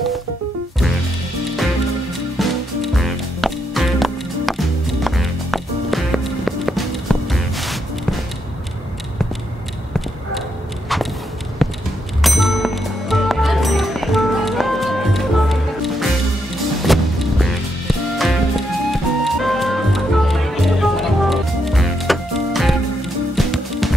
you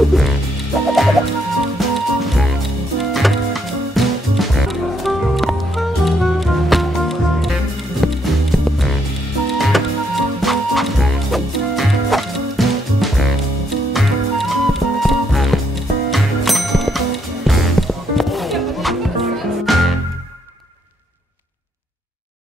Okay.